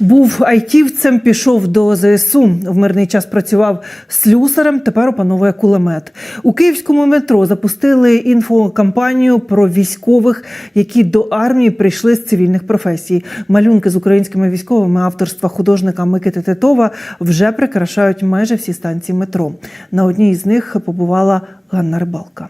Був айтівцем, пішов до ЗСУ. В мирний час працював слюсарем, тепер опановує кулемет. У київському метро запустили інфокампанію про військових, які до армії прийшли з цивільних професій. Малюнки з українськими військовими авторства художника Микити Титова вже прикрашають майже всі станції метро. На одній з них побувала Ганна Рибалка.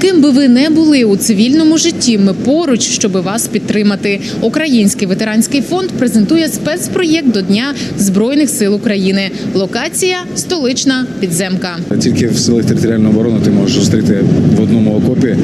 Ким би ви не були у цивільному житті, ми поруч, щоб вас підтримати. Український ветеранський фонд презентує спецпроєкт до Дня Збройних сил України. Локація столична підземка. Тільки в силах територіальної оборони ти можеш зустріти в одному окопі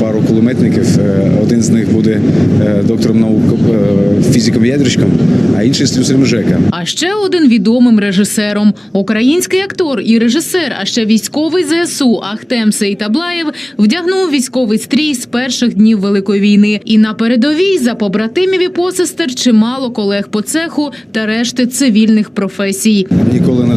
пару кулеметників. Е, Один з них буде е, доктором наук е, фізиком-ядричком, а інший слюсарем ЖЕКа. А ще один відомим режисером. Український актор і режисер, а ще військовий ЗСУ Ахтем Сейтаблаєв вдягнув військовий стрій з перших днів Великої війни. І на передовій за побратимів і посестер чимало колег по цеху та решти цивільних професій. Ніколи не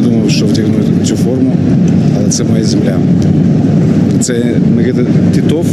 думав, що вдягну цю форму, але це моя земля. Це Микита Титов,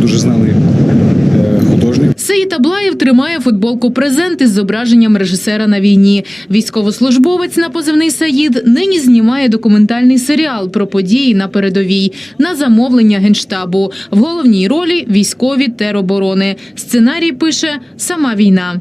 дуже знаний е, художник. Сеїд Аблаєв тримає футболку презент із зображенням режисера на війні. Військовослужбовець на позивний Саїд нині знімає документальний серіал про події на передовій на замовлення генштабу. В головній ролі військові тероборони. Сценарій пише сама війна.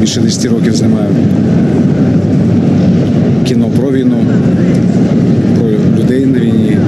Більше 10 років знімаю кіно про війну, про людей на війні,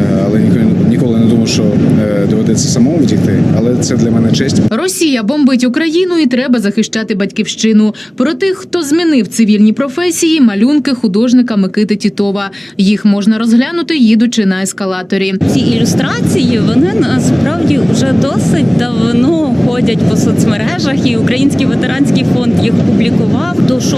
Е, але ніколи, ніколи не думав, що е, доведеться самому втікти. Але це для мене честь. Росія бомбить Україну і треба захищати батьківщину. Про тих, хто змінив цивільні професії, малюнки художника Микити Тітова. Їх можна розглянути, їдучи на ескалаторі. Ці ілюстрації вони насправді вже досить давно ходять по соцмережах, і Український ветеранський фонд їх публікував. До 6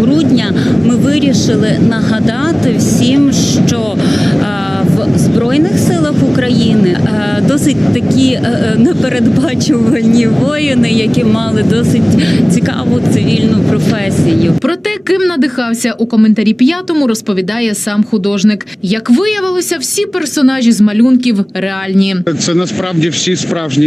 грудня ми вирішили нагадати всім, що е, в збройних України е, досить такі е, е, непередбачувані воїни, які мали досить цікаву цивільну професію. Про те, ким надихався у коментарі п'ятому, розповідає сам художник. Як виявилося, всі персонажі з малюнків реальні. Це насправді всі справжні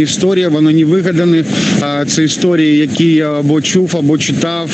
історії. Вони не вигадані. Це історії, які я або чув, або читав,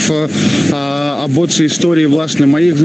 або це історії власне моїх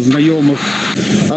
знайомих.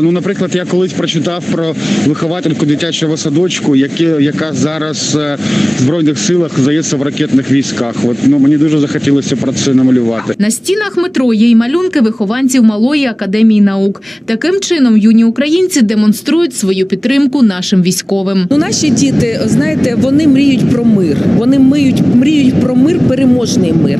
Ну, наприклад, я колись прочитав про виховательку дитячого садочку, яке, яка зараз е, в збройних силах здається в ракетних військах. От ну мені дуже захотілося про це намалювати. На стінах метро є й малюнки вихованців малої академії наук. Таким чином, юні українці демонструють свою підтримку нашим військовим. Ну, наші діти, знаєте, вони мріють про мир. Вони мріють, мріють про мир, переможний мир.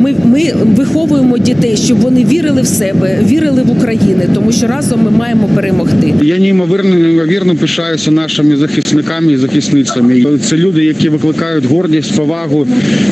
Ми, ми виховуємо дітей, щоб вони вірили в себе, вірили в Україну, тому що разом ми маємо перемогти. Я неймовірно, неймовірно пишаюся нашими захисниками і захисницями. Це люди, які викликають гордість, повагу.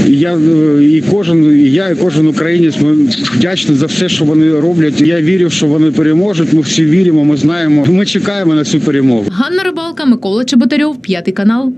І я е, і кожен, і я, і кожен українець ми вдячні за все, що вони роблять. Я вірю, що вони переможуть. Ми всі віримо. Ми знаємо. Ми чекаємо на цю перемогу. Ганна Рибалка, Микола Чеботарьов, п'ятий канал.